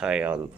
Hi all.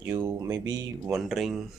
You may be wondering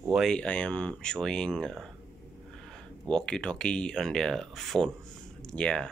why I am showing uh, walkie-talkie and a phone. Yeah,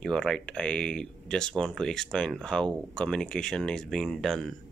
you are right. I just want to explain how communication is being done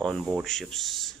on board ships,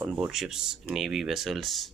on board ships, navy vessels,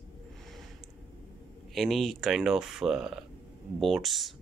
any kind of uh, boats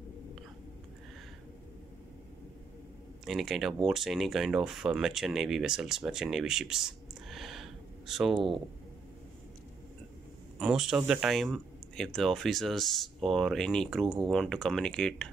any kind of boats any kind of uh, merchant navy vessels merchant navy ships. So most of the time if the officers or any crew who want to communicate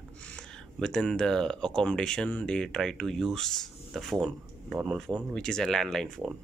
within the accommodation they try to use the phone normal phone which is a landline phone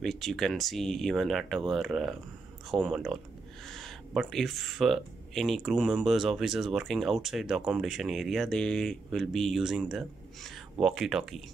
which you can see even at our uh, home and all. But if uh, any crew members officers working outside the accommodation area they will be using the walkie talkie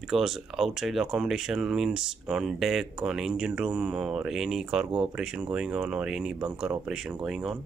because outside the accommodation means on deck on engine room or any cargo operation going on or any bunker operation going on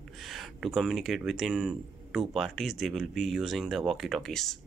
to communicate within two parties they will be using the walkie talkies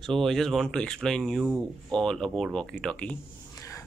so i just want to explain you all about walkie talkie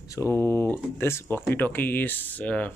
so this walkie talkie is uh,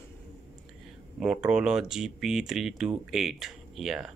motorola gp328 yeah.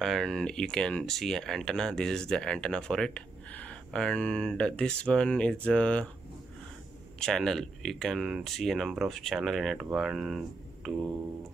And you can see an antenna. This is the antenna for it and this one is a channel. You can see a number of channel in it. One two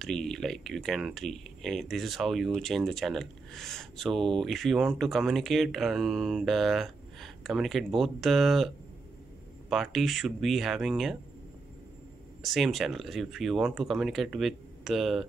three like you can three. Eh, this is how you change the channel. So if you want to communicate and uh, communicate both the parties should be having a same channel. If you want to communicate with uh,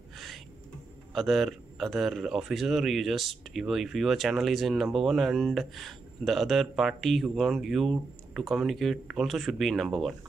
other other officer you just if your channel is in number one and the other party who want you to communicate also should be in number one.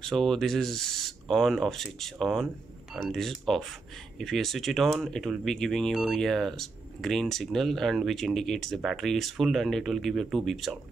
So this is on off switch on and this is off. If you switch it on it will be giving you a green signal and which indicates the battery is full and it will give you two beep sound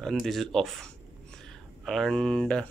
and this is off. And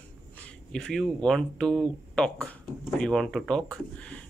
if you want to talk if you want to talk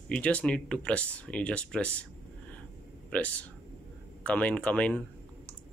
you just need to press. You just press. Press. Come in come in.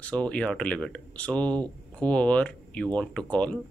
So you have to leave it. So whoever you want to call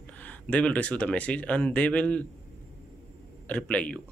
they will receive the message and they will reply you.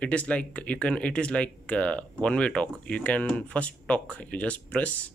It is like you can it is like uh, one way talk. You can first talk. You just press.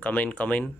Come in come in.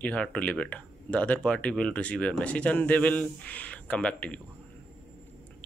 You have to leave it. The other party will receive your message and they will come back to you.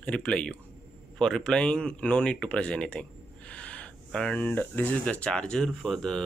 Reply you for replying no need to press anything. And this is the charger for the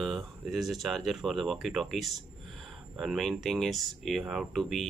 this is the charger for the walkie talkies and main thing is you have to be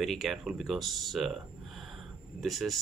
very careful because uh, this is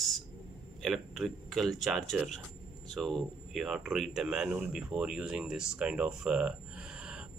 electrical charger. So you have to read the manual before using this kind of uh,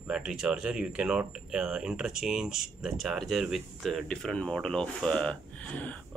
battery charger. You cannot uh, interchange the charger with uh, different model of uh,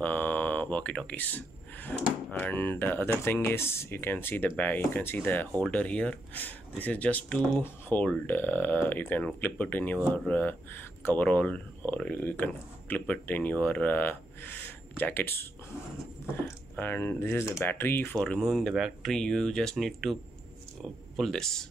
uh, walkie-talkies and the other thing is you can see the bag you can see the holder here. This is just to hold uh, you can clip it in your uh, coverall or you can clip it in your uh, jackets. And this is the battery. For removing the battery you just need to pull this.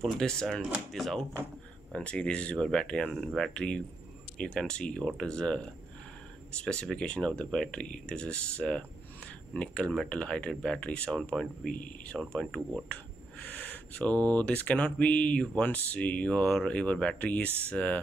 Pull this and take this out and see this is your battery. And battery you can see what is the specification of the battery. This is uh, nickel metal hydride battery 7.V 7.2 watt so this cannot be once your your battery is uh,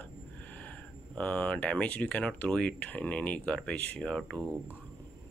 uh, damaged you cannot throw it in any garbage. You have to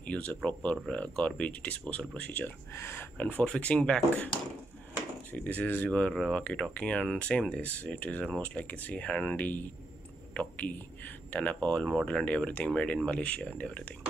use a proper uh, garbage disposal procedure. And for fixing back see this is your walkie-talkie and same this. It is almost like it's a handy talkie Tanapol model and everything made in Malaysia and everything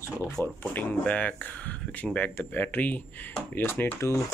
so for putting back fixing back the battery you just need to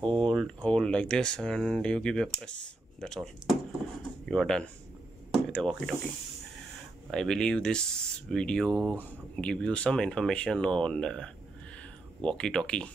hold hold like this and you give a press. That's all. You are done with the walkie-talkie. I believe this video give you some information on uh, walkie-talkie.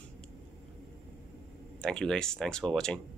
Thank you guys. Thanks for watching